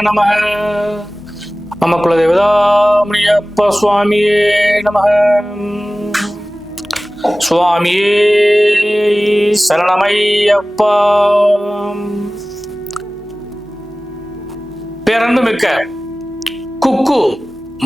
நம மம குலதேவதாமணியப்ப சுவாமியே நம சுவாமியே சரணமையப்பா. பேரன்பு மிக்க குக்கு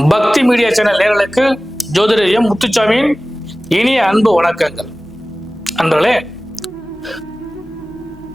பக்தி மீடியா சேனல் நேரலுக்கு ஜோதிடரியம் முத்துச்சாமியின் இனிய அன்பு வணக்கங்கள். அன்றளே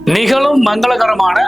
நிகழும் மங்களகரமான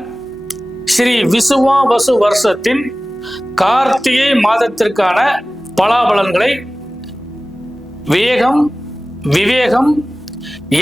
ஸ்ரீ விசுவா வசு வருஷத்தின் கார்த்திகை மாதத்திற்கான பலாபலன்களை வேகம் விவேகம்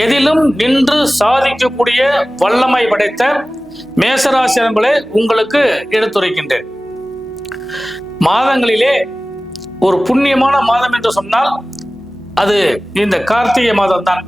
எதிலும் நின்று சாதிக்கக்கூடிய வல்லமை படைத்த மேசராசி அன்பளே உங்களுக்கு எடுத்துரைக்கின்றேன். மாதங்களிலே ஒரு புண்ணியமான மாதம் என்று சொன்னால் அது இந்த கார்த்திகை மாதம் தான்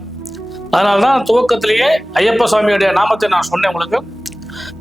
அதனால்தான் துவக்கத்திலேயே ஐயப்ப சுவாமியுடைய நாமத்தை நான் சொன்னேன் உங்களுக்கு.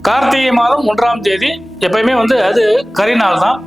கார்த்திகை மாதம் ஒன்றாம் தேதி எப்பயுமே வந்து அது கரிநாள் தான்.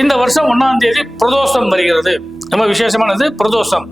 இந்த வருஷம் ஒன்றாம் தேதி பிரதோஷம் வருகிறது. ரொம்ப விசேஷமானது பிரதோஷம்.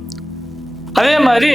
அதே மாதிரி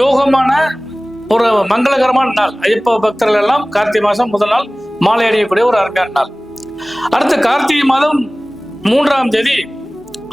யோகமான ஒரு மங்களகரமான நாள் ஐயப்ப பக்தர்கள் எல்லாம் கார்த்திகை மாதம் முதல் நாள் மாலை அடையக்கூடிய ஒரு அருமையான நாள். அடுத்து கார்த்திகை மாதம் மூன்றாம் தேதி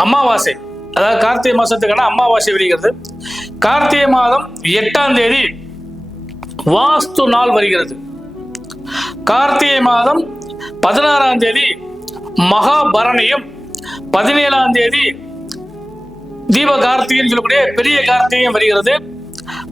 அமாவாசை. அதாவது கார்த்திகை மாதத்துக்கான அமாவாசை வருகிறது. கார்த்திகை மாதம் எட்டாம் தேதி வாஸ்து நாள் வருகிறது. கார்த்திகை மாதம் பதினாறாம் தேதி மகாபரணியும் பதினேழாம் தேதி தீப கார்த்திகைன்னு சொல்லக்கூடிய பெரிய கார்த்திகையும் வருகிறது.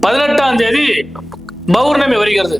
பதினெட்டாம் தேதி பௌர்ணமி வருகிறது.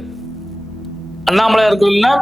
அண்ணாமலையார் கோயில்னா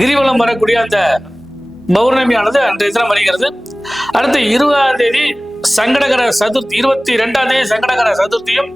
கிரிவலம் வரக்கூடிய அந்த பௌர்ணமியானது அன்றைய தினம் வருகிறது. அடுத்து இருபதாம் தேதி சங்கடகர சதுர்த்தி இருபத்தி ரெண்டாம் தேதி சங்கடகர சதுர்த்தியும்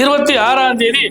இருபத்தி ஆறாம் தேதி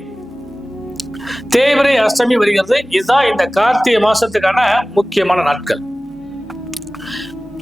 தேய்பிரை அஷ்டமி வருகிறது. இதுதான் இந்த கார்த்திகை மாசத்துக்கான முக்கியமான நாட்கள்.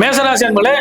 மேசராசி என்பது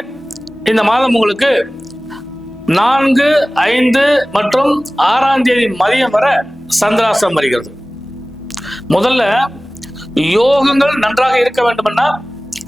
இந்த மாதம் உங்களுக்கு நான்கு ஐந்து மற்றும் ஆறாம் தேதி மதியம் வர சந்திராசம் வருகிறது. முதல்ல யோகங்கள் நன்றாக இருக்க வேண்டுமென்னா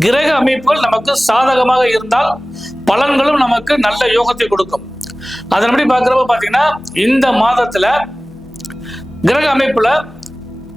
கிரக அமைப்புகள் நமக்கு சாதகமாக இருந்தால் பலன்களும் நமக்கு நல்ல யோகத்தை கொடுக்கும். அதன்படி பார்க்குறப்ப பார்த்தீங்கன்னா இந்த மாதத்துல கிரக அமைப்புல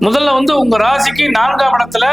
முதல்ல வந்து உங்க ராசிக்கு நான்காம் இடத்துல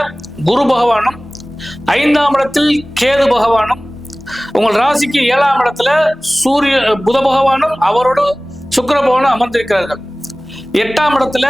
குரு பகவானும் ஐந்தாம் இடத்தில் கேது பகவானும் உங்கள் ராசிக்கு ஏழாம் இடத்துல சூரிய புத பகவானும் அவரோடு சுக்கர பகவானும் அமர்ந்திருக்கிறார்கள். எட்டாம் இடத்துல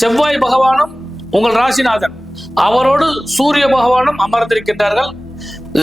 செவ்வாய் பகவானும் உங்கள் ராசிநாதன் அவரோடு சூரிய பகவானும் அமர்ந்திருக்கின்றார்கள்.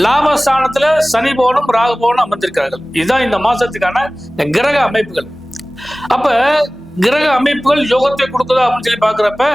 லாபஸ்தானத்துல சனி பவனும் ராகு பவனும் அமர்ந்திருக்கிறார்கள். இதுதான் இந்த மாசத்துக்கான கிரக அமைப்புகள். அப்ப கிரக அமைப்புகள் யோகத்தை கொடுக்குதா அப்படின்னு சொல்லி பாக்குறப்ப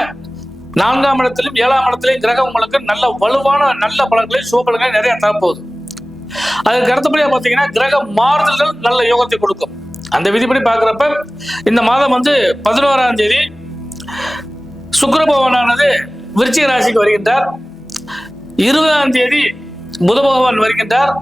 நான்காம் இடத்திலும் ஏழாம் இடத்திலையும் கிரகம் உங்களுக்கு நல்ல வலுவான நல்ல பலன்களை சுப நிறைய தரப்போகுது. அதுக்கு அடுத்தபடியா பாத்தீங்கன்னா கிரக மாறுதல்கள் நல்ல யோகத்தை கொடுக்கும். அந்த விதிப்படி பாக்குறப்ப இந்த மாதம் வந்து பதினோராம் தேதி சுக்கிர விருச்சிக ராசிக்கு வருகின்றார். இருபதாம் தேதி புத பகவான் வருகின்றார்.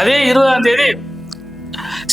அதே இருபதாம் தேதி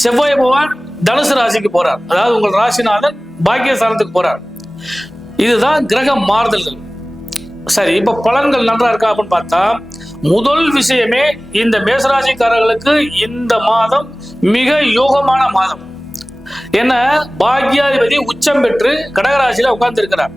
செவ்வாய் பகவான் தனுசு ராசிக்கு போறார். அதாவது உங்கள் ராசிநாதன் பாக்கியஸ்தானத்துக்கு போறார். இதுதான் கிரக மாறுதல்கள். சரி இப்ப பலன்கள் நன்றா இருக்கா அப்படின்னு பார்த்தா முதல் விஷயமே இந்த மேசராசிக்காரர்களுக்கு இந்த மாதம் மிக யோகமான மாதம். என்ன? பாக்யாதிபதி உச்சம் பெற்று கடகராசியில உட்கார்ந்து இருக்கிறார்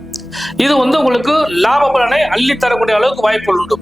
இது வந்து உங்களுக்கு லாப பலனை அள்ளி தரக்கூடிய அளவுக்கு வாய்ப்புகள் உண்டு.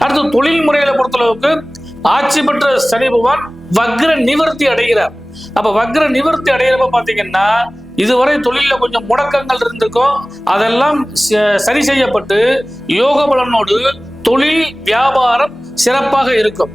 அடுத்து தொழில் முறையில பொறுத்தளவுக்கு ஆட்சி பெற்ற சனி பகவான் வக்ர நிவர்த்தி அடைகிறார். அப்ப வக்ர நிவர்த்தி அடைகிறப்ப பாத்தீங்கன்னா இதுவரை தொழிலில் கொஞ்சம் முடக்கங்கள் இருந்திருக்கும் அதெல்லாம் ச- சரி செய்யப்பட்டு யோக பலனோடு தொழில் வியாபாரம் சிறப்பாக இருக்கும்.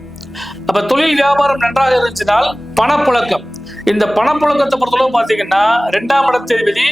அப்ப தொழில் வியாபாரம் நன்றாக இருந்துச்சுனால் பணப்புழக்கம். இந்த பணப்புழக்கத்தை பொறுத்தளவு பார்த்தீங்கன்னா ரெண்டாம் இடத்ததிபதி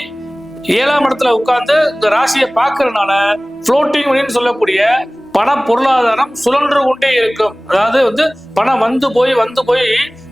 ஏழாம் இடத்துல உட்கார்ந்து இந்த ராசியை பார்க்கறதுனால ஃப்ளோட்டிங் சொல்லக்கூடிய பண பொருளாதாரம் சுழன்று கொண்டே இருக்கும். அதாவது வந்து பணம் வந்து போய் வந்து போய்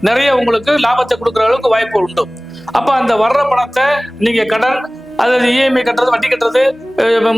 நிறைய உங்களுக்கு லாபத்தை கொடுக்குற அளவுக்கு வாய்ப்பு உண்டு. அப்ப அந்த வர்ற பணத்தை நீங்க கடன் அதாவது இஎம்ஐ கட்டுறது வட்டி கட்டுறது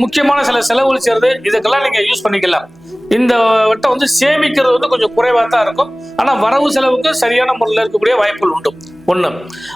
முக்கியமான சில செலவுகள் செய்யறது இதுக்கெல்லாம் நீங்க யூஸ் பண்ணிக்கலாம். இந்த வட்டம் வந்து சேமிக்கிறது வந்து கொஞ்சம் குறைவாக தான் இருக்கும். ஆனா வரவு செலவுக்கு சரியான முறையில் இருக்கக்கூடிய வாய்ப்புகள் உண்டு. ஒண்ணு.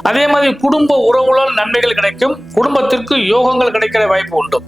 அதே மாதிரி குடும்ப உறவுகளால் நன்மைகள் கிடைக்கும். குடும்பத்திற்கு யோகங்கள் கிடைக்கிற வாய்ப்பு உண்டு.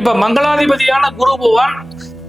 இப்ப மங்களாதிபதியான குரு பகவான்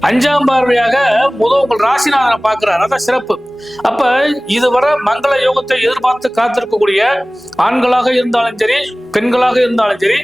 அஞ்சாம் பார்வையாக முதல் உங்கள் ராசிநாதனை பார்க்கிறார். அதான் சிறப்பு. அப்ப இதுவரை மங்கள யோகத்தை எதிர்பார்த்து காத்திருக்கக்கூடிய ஆண்களாக இருந்தாலும் சரி பெண்களாக இருந்தாலும் சரி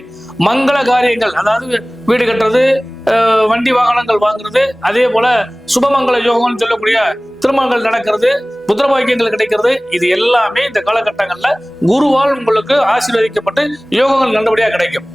மங்கள காரியங்கள் அதாவது வீடு கட்டுறது வண்டி வாகனங்கள் வாங்குறது அதே போல சுபமங்கல யோகம்னு சொல்லக்கூடிய திருமணங்கள் நடக்கிறது புத்திர பாக்கியங்கள் கிடைக்கிறது இது எல்லாமே இந்த காலகட்டங்கள்ல குருவால் உங்களுக்கு ஆசீர்வதிக்கப்பட்டு யோகங்கள் நல்லபடியா கிடைக்கும்.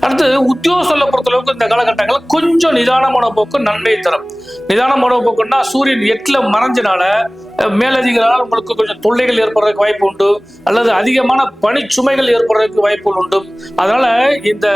அடுத்து உத்தியோகத்தில் பொறுத்தளவுக்கு இந்த காலகட்டங்கள் கொஞ்சம் நிதானமான போக்கு நன்மை தரும். நிதானமான போக்குன்னா சூரியன் எட்டில் மறைஞ்சனால அஹ், மேலதிகளால் உங்களுக்கு கொஞ்சம் தொல்லைகள் ஏற்படுறதுக்கு வாய்ப்பு உண்டு அல்லது அதிகமான பணிச்சுமைகள் ஏற்படுறதுக்கு வாய்ப்புகள் உண்டு. அதனால இந்த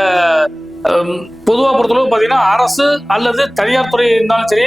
பொதுவாக பொறுத்தளவுக்கு பார்த்தீங்கன்னா அரசு அல்லது தனியார் துறை இருந்தாலும் சரி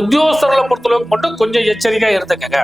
உத்தியோகஸ்தர்களை பொறுத்தளவுக்கு மட்டும் கொஞ்சம் எச்சரிக்கையாக இருந்துக்கங்க.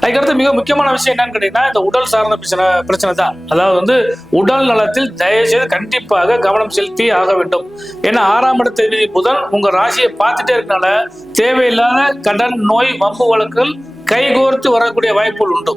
அதுக்கடுத்து மிக முக்கியமான விஷயம் என்னன்னு கேட்டீங்கன்னா இந்த உடல் சார்ந்த பிரச்சனை பிரச்சனை தான் அதாவது வந்து உடல் நலத்தில் தயவுசெய்து கண்டிப்பாக கவனம் செலுத்தி ஆக வேண்டும். ஏன்னா ஆறாம் இடத்த விதி புதன் உங்க ராசியை பார்த்துட்டே இருக்கனால தேவையில்லாத கடன் நோய் வம்பு வழக்குகள் கைகோர்த்து வரக்கூடிய வாய்ப்புகள் உண்டு.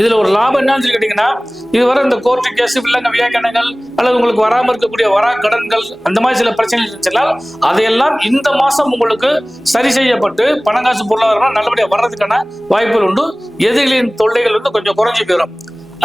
இதுல ஒரு லாபம் என்னன்னு சொல்லி கேட்டீங்கன்னா இதுவரை இந்த கோர்ட்டு கேஸ் வில்லங்க வியாக்கணங்கள் அல்லது உங்களுக்கு வராமல் இருக்கக்கூடிய வரா கடன்கள் அந்த மாதிரி சில பிரச்சனைகள் இருந்துச்சுனால் அதையெல்லாம் இந்த மாசம் உங்களுக்கு சரி செய்யப்பட்டு பணங்காசு பொருளாதாரம் நல்லபடியாக வர்றதுக்கான வாய்ப்புகள் உண்டு. எதிரிகளின் தொல்லைகள் வந்து கொஞ்சம் குறைஞ்சு போயிடும்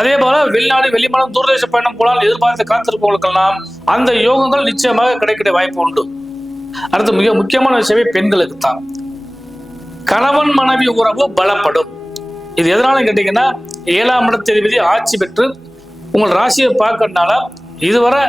அதே போல வெளிநாடு வெளிமாநிலம் தூர்தேச பயணம் போலால் எதிர்பார்த்து காத்திருப்பவங்களுக்கெல்லாம் அந்த யோகங்கள் நிச்சயமாக கிடைக்கிற வாய்ப்பு உண்டு. அடுத்து மிக முக்கியமான விஷயமே பெண்களுக்கு தான். கணவன் மனைவி உறவு பலப்படும். இது எதனால கேட்டீங்கன்னா ஏழாம் இடத்ததிபதி ஆட்சி பெற்று உங்கள் ராசியை பார்க்கறதுனால இதுவரை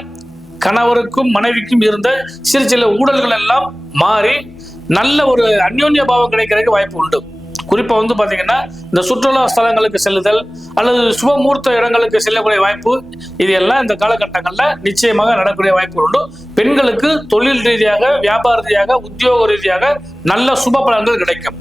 கணவருக்கும் மனைவிக்கும் இருந்த சிறு சில ஊழல்கள் எல்லாம் மாறி நல்ல ஒரு அந்யோன்ய பாவம் கிடைக்கிறதுக்கு வாய்ப்பு உண்டு. குறிப்பா வந்து பாத்தீங்கன்னா இந்த சுற்றுலா ஸ்தலங்களுக்கு செல்லுதல் அல்லது சுபமூர்த்த இடங்களுக்கு செல்லக்கூடிய வாய்ப்பு இது எல்லாம் இந்த காலகட்டங்கள்ல நிச்சயமாக நடக்கக்கூடிய வாய்ப்பு உண்டு. பெண்களுக்கு தொழில் ரீதியாக வியாபார ரீதியாக உத்தியோக ரீதியாக நல்ல சுப பலன்கள் கிடைக்கும்.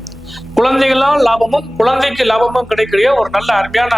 குழந்தைகளால் லாபமும் குழந்தைக்கு லாபமும் கிடைக்கக்கூடிய ஒரு நல்ல அருமையான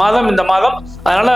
மாதம் இந்த மாதம். அதனால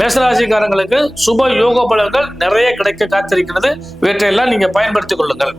மேசராசிக்காரங்களுக்கு சுப யோக பலன்கள் நிறைய கிடைக்க காத்திருக்கிறது. இவற்றையெல்லாம் நீங்க பயன்படுத்திக் கொள்ளுங்கள்.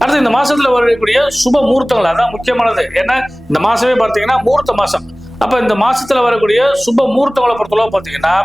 அடுத்து இந்த மாசத்துல வரக்கூடிய சுப முகூர்த்தங்கள் அதான் முக்கியமானது. ஏன்னா இந்த மாசமே பார்த்தீங்கன்னா மூர்த்த மாசம். அப்ப இந்த மாசத்துல வரக்கூடிய சுப மூர்த்தங்களை பொறுத்தளவு பார்த்தீங்கன்னா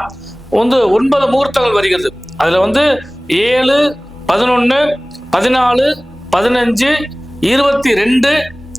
வந்து ஒன்பது முகூர்த்தங்கள் வருகிறது. அதுல வந்து ஏழு பதினொன்று பதினாலு பதினஞ்சு இருபத்தி ரெண்டு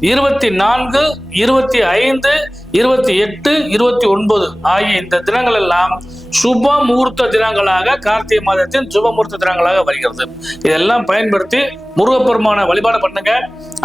இருபத்தி நான்கு இருபத்தி ஐந்து இருபத்தி எட்டு இருபத்தி ஒன்பது ஆகிய இந்த தினங்கள் எல்லாம் சுப முகூர்த்த தினங்களாக கார்த்திகை மாதத்தின் சுப முகூர்த்த தினங்களாக வருகிறது. இதெல்லாம் பயன்படுத்தி முருகப்பெருமான வழிபாடு பண்ணுங்க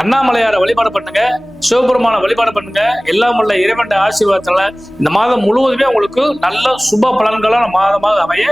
அண்ணாமலையார வழிபாடு பண்ணுங்க சிவபெருமான வழிபாடு பண்ணுங்க. எல்லாம் உள்ள இறைவன் ஆசீர்வாதத்தால இந்த மாதம் முழுவதுமே உங்களுக்கு நல்ல சுப பலன்களான மாதமாக அமைய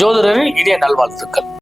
ஜோதிடரின் இனிய நல்வாழ்த்துக்கள்.